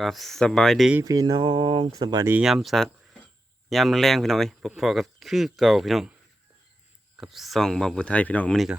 กับสบายดีพี่น้องสบายดียามสักยามแรงพี่น้องเอ้ยพบพอกับคือเก่าพี่น้อง กับส่องบาบุไทยพี่น้องมื้อนี้ก็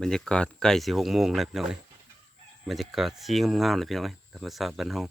บรรยากาศใกล้สิหกโมงแล้วพี่น้องเอ้บรรยากาศสีงามๆเลยพี่น้องเอ้ยธรรมชาติบ้านเฮา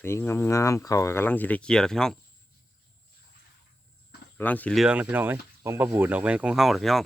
สีงามๆเขากำลังสิได้เกี่ยวแล้วพี่น้องกำลังสิเหลืองแล้วพี่น้องเอ้องปลาบูดออกไปของเฮาแล้วพี่น้อง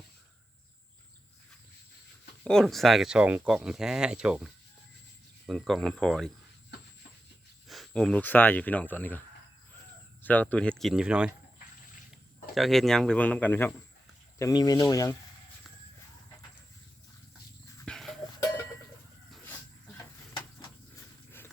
โอ้ลูกชายก็ชองกล่องแท้โชคเบิ่งกล่องน้ำพออีก อมลูกซ่ายอยู่พี่น้องตอนนี้ก็เสื้อการ์ตูนเห็ดกินอยู่พี่น้องเอ้ยเจ้าเห็ดหยังไปเบิ่งน้ำกันพี่น้องจะมีเมนูหยัง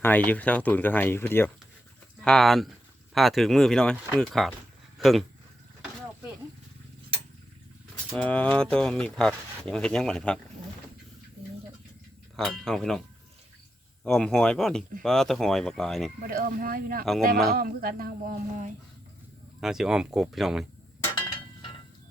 หายอยู่เจ้าการ์ตูนก็หายอยู่ผู้เดียวผ้าผ้าถึงมือพี่น้องเอ้ยมือขาดครึ่งดอกเป็นเอ่อตัวมีผักยังเห็ดหยังบ่ได้ผักนี่เด้อผักเข้าพี่น้อง อ้อมหอยป่ะนี่ปลาตะหอยบักลายนี่ บ่ได้ออมห้อยพี่น้องเอางมแต่มาว่าออมคือกันทางบ่ออมห้อยเอาสิอ้อมกบพี่น้องนี่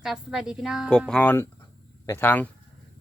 กับสวัสดีพี่น้องกบเฮาไปทาง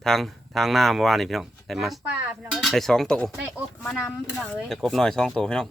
ทางทางหน้าเมื่อวานนี่พี่น้องได้มาทางป่าพี่น้องเอ้ยได้สองโตวได้อบมานำพี่น้องเอ้ยได้กบหน่อยสองโตวพี่น้อง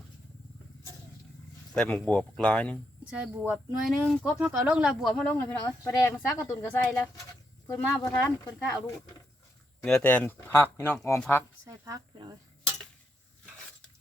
ได้หมกบวบหลายหนึงใส่บวบหน่วยหนึงกบเฮาก็เอาลงแล้วบวบเฮาลงแล้วพี่น้องเอ้ยปลาแดงซักกระตุนก็ใส่แล้วเพิ่นมาบ่ทันเพิ่นข้าเอาลูกเหลือแต่พักพี่น้องอ้อมพักใส่พักพี่น้องเอ้ย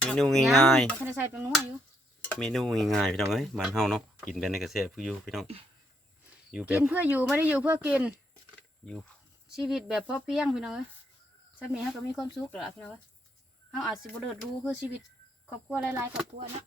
เมนูง่ายๆบ่ทันได้ใส่เป็นนัวอยู่ๆเมนูง่ายๆพี่น้องเอ้ยบ้านเฮาเนาะกินเป็นในกระแสผู้อยู่พี่น้องอยู่แบกิบนเพื่ออยู่ไม่ได้อยู่เพื่อกิน อยู่ชีวิตแบบพอเพียงพี่น้องเอ้ยสามีเฮาก็มีความสุขแล้วล่ะพี่น้องเอ้ยเฮาอาจสิบ่เลิศรู้คือชีวิตครอบครัวหลายๆครอบครัวเนาะ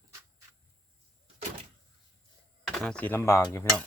น่าสิลำบากอยู่พี่น้อง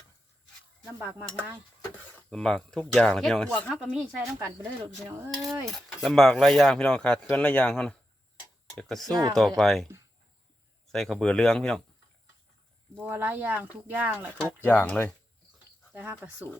ลำบากมากมายลำบากทุกอย่างเลยเฮ็ดพี่น้องบวกเฮาก็มีใช้ต้องกันไปเลยลูกพี่น้องเอ้ยลำบากหลายอย่างพี่น้องขาดเคลื่อนหลายอย่างเขานะ เดี๋ยวก็สู้ต่อไป ใส่ข้าวเบื่อเรืองพี่น้องบัวหลายอย่างทุกอย่างแหละทุกอย่างเลย แต่เฮาก็สู้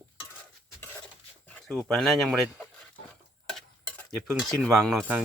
สู้ไปนะยังไม่ได้อย่าเพิ่งสิ้นหวังเนาะทั้ง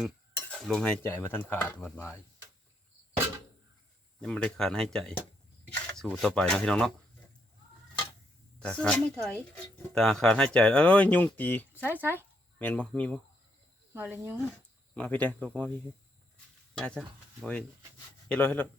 ลมหายใจมาท่านขาดหมดหมายยังไม่ได้ขาดหายใจ สู้ต่อไปเนาะพี่น้องเนาะตาสู้ขาดไม่ถอยตาขาดหายใจเอ้ยยุงตีใช่ใช่เมนบ่มีบ่มาเลยยุงมาพี่เด้อลูกมาพี่พี่ น่าจ้ะบ่เห็นเฮ็ดเลยเฮ็ดเลย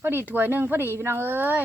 พอดีถ้วยหนึงพอดีพี่น้องเอ้ย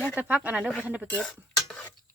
ยังจะพักอันนั้นเด้อบ่ทันได้ไปเก็บ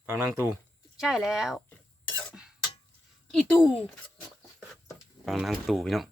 ฟังนางตูใช่แล้ว อีตู้ฟังนางตูพี่น้อง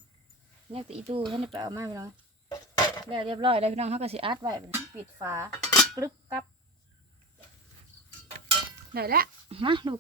ยังแต่อีตู้ทันได้ไปเอามาพี่น้องแล้วเรียบร้อยแล้วพี่น้องเฮาก็สิอัดไว้ปิดฝากรึบกับได้แล้วมาลู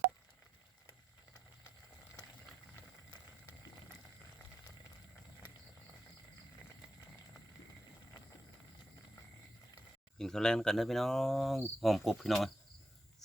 กินข้าวแรงกันเด้อพี่น้องหอมกรุบพี่น้อง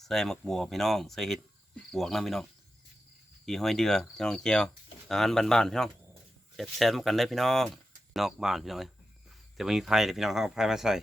ใส่หมักบัวพี่น้องใส่เห็ดบวกนะพี่น้องกีห้อยเดือพี่น้องแก้วอาหารบ้านๆพี่น้องแซ่บแซ่บๆกันได้อพี่น้อง นอกบ้านพี่น้องแต่ไม่มีไผ่เลยพี่น้องเขาเอาไผ่มาใส่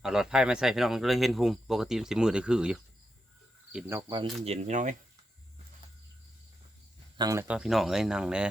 เอาหลอดไผ่มาใส่พี่น้องเลยเห็นหุงปกติมันสิมืดเลยคืออยู่กินนอกบ้านเย็นพี่น้องนั่งเลยก็พี่น้องเอ้ยนั่งเลย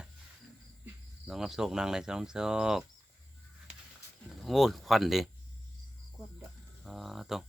น้องน้ำโชคนั่งเลยน้องน้ำโชคโอ้ควันดิ อกอ่าตรง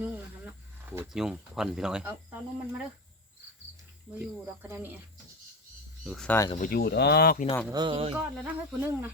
ยุ่งนะครับเนาะปวดยุ่งควันพี่น้องเอ้ยเอาตอนนู้นมันมาเด้อมาอยู่ดอกกระเดยวนี่ลูกชายกับบอยู่ดอกพี่น้องเอ้กินยก้อนแล้วนะให้ผู้หนึงนะ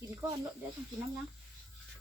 กินก้อนแล้วเดี๋ยวต้องกินน้ำยัง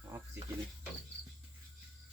เอาสิกินนี่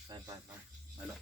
ไปไปไปไปแล้ว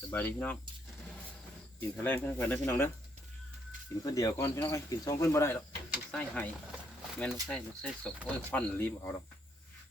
สบายดีพี่น้องกินข้าวแรงเพื่อนกันเด้อพี่น้องเด้อ กินคนเดียวก่อนพี่น้องเอ้ยกินสองคนบ่ได้หรอกลูกไส้ไห้แม่นลูกไส้ลูกไส้สดโอ้ยควันรีบเอาดอก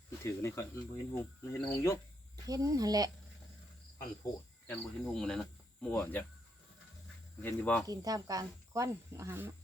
มันถือนี่ค่อยมันบ่เห็นหุงมันเห็นหุงอยุกเห็นนั่นแหละควันโพดแกนบ่เห็นหุงเลยนะมั่วจ้ะเห็นดีบ่กินท่ามกลางควันอาหารน่ะ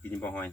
กินดีบ่หอย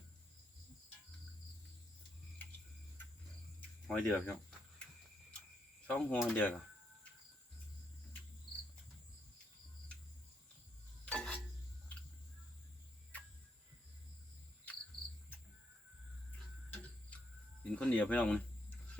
หอยเดือดพี่น้องสองหัวเดือดอะ กินคนเดียวพี่น้องมัน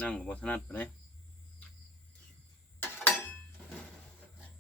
นั่งกับบถนัดไปเลย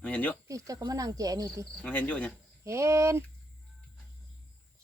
มันเห็นเยอะพี่เจ้าก็มานั่งแจนี่พี่มันเห็นเยอะเนี่ยเห็น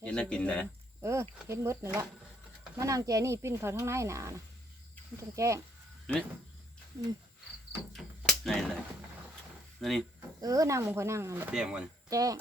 เห็นน่ากินเลยเออเห็นหมดนั่นละมานั่งแจนี่ปิ้นเขาทั้งในหนานะมันจังแจ้งนี่อืมไหนเลยนั่นนี่เออนั่งมึงคอยนั่งนั่นแหละแจ้งก่อนแจ้ง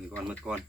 นี่ก่อนมืดก่อน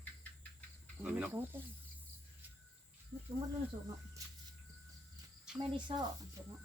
มันไม่เนาะมันก็มันเรื่องสูงเนาะไม่ได้ซ่อสูงเนาะ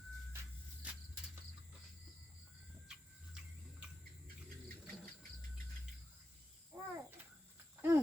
อืม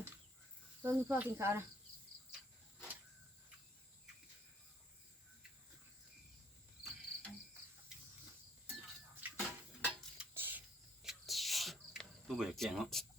เพิ่งพ่อกินข้าวนะตู้เบิกแจ้งเนาะเจ๊เดี๋ยวไปได้สิคุณเจ๊กลางคืนก็แจ้งแล้วสำนี่ละสุดเนาะ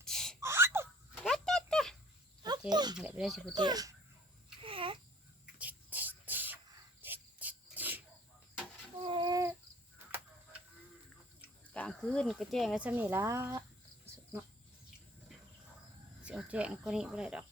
เสียงแจ้งก็นี่ไม่ได้ดอก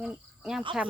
มันยามคำ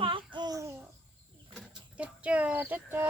จะเจอจะเจอ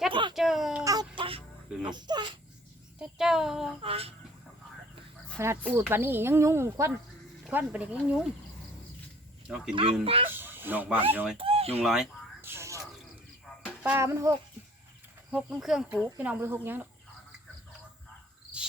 จะเจอคือเนาะจะ เจอขนาดอูดปานนี้ยังยุ่งควันควันปานนี้ยังยุ่งเรากินยืนนอกบ้านใช่ไหมยุงร้ายปลามันหกหกน้ำเครื่องปลูกพี่น้องไปหกหยังดอก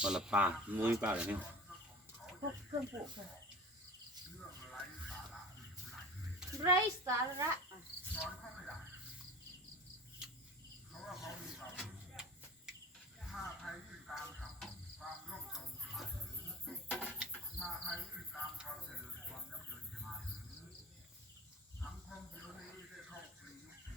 คนละปลามุ้ยปลาแบบนี้หกเครื่องปลูกค่ะไรสาระ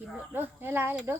กินเด้อเด้อหลายๆเลยเด้อ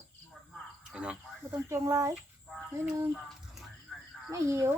ไปเนาะไม่ต้องจงหลายนิดนึงไม่หิว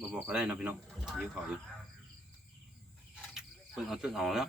มาบอกก็ได้นะพี่น้องยื้อเขาอยู่เพิ่งเอาตึ้งเอาแล้ว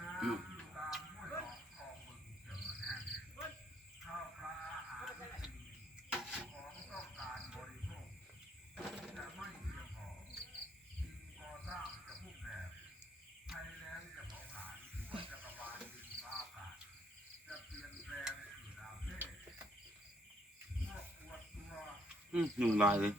ยุงลายเลย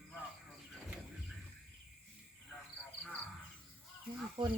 น้ำพ่น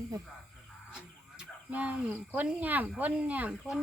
น้ำพ่นน้ำพ่นน้ำพ่น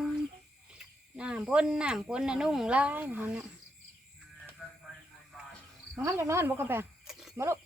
น้ำพ่นน้ำพ่นน่ะนุ่งลายมันน่ะมาทำจากนั้นบอกกันไปมาลูก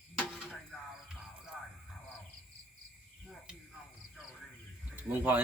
มึงพอย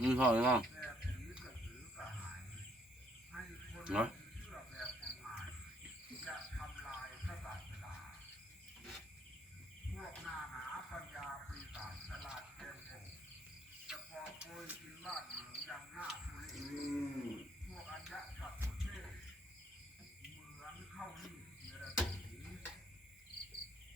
มึงพอยังบ้งเนาะ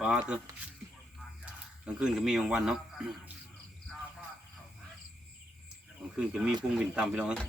ปลาเถอะกลางคืนก็มีบางวันเนาะกลางคืนก็มีพุ่งวินตามพี่น้องเอ้ย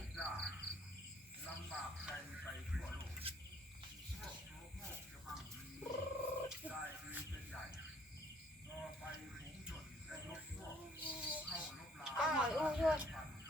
เอาหอยอู้ด้วย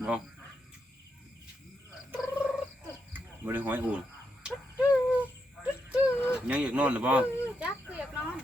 บ่บ่ได้หอยอุ่นยังอยากนอนหรือบ่ จักเปียกนอน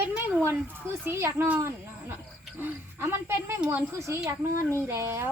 เป็นไม่มวนคือสีอยากนอนอะมันเป็นไม่มวนคือสีอยากนอนนี่แล้ว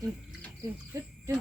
ตึงตึงตึง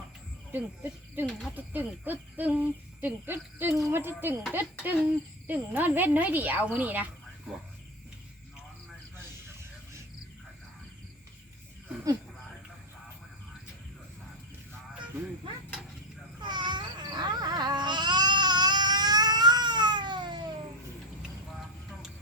ตึงตึงตึงมาตึงตึงตึงตึงตึงตึงตึงมาตึงตึงตึงตึงตึงนอนเว้นน้อยเดียวมือนี้นะอืมาว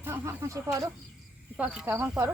ห้ องห้องห้องชิพอดูพอกินข้าวห้องพอดู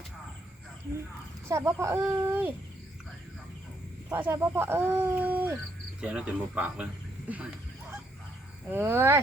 แซ่บบ่พ่อเอ้ยพ่อแซ่บบ่พ่อเอ้ยแช่แล้วจนบ่ปากเลยเอ้ย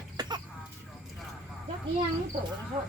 ยักเอียงโตนะพ่อ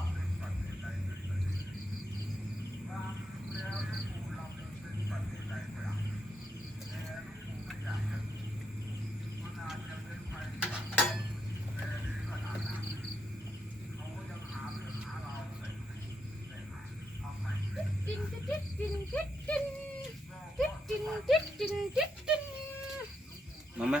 Mama.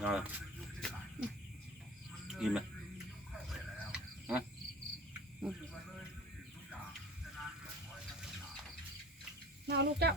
Rồi. Im à. Hả? Nào lúc chậu.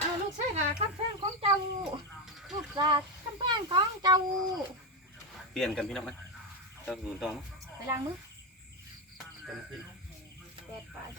Nào lúc sẽ là khăn phang con cháu Lúc là con phang con chậu. Tiền cầm đi đâu đấy. Tao dùng to lắm. Phải làm nữa. Cầm đi. Đẹp quá.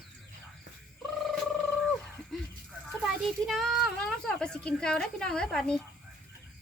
ส่หาคำแพงของเจ้าลูกสาคำแพงของเจ้าเปลี่ยนกันพี่น้องไหมเจ้าสูนต้องมั้ยไปล้างมือจะมาขึ้นแดดไปสบายดีพี่น้องน้องน้ำสอบไปสิกินข้าวได้พี่น้องเอ้ยป่านนี้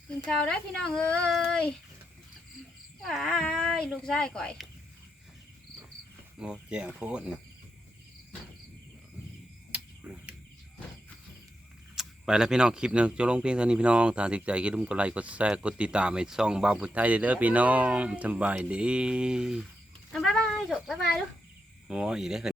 กินข้าวได้พี่น้องเอ้ยว้ายลูกชายก่อยโอ้แจ้งโพดนะไปแล้วพี่น้องคลิปหนึงจะลงเพียงเท่านี้พี่น้องถ้าติดใจก็ลืมกดไลค์กดแชร์กดติดตามให้ช่องบาวพุทธไทยเด้อพี่น้องสำบายดีอะบ๊ายบายลูกบ๊ายบายลูก โอ้ยอีเด้อ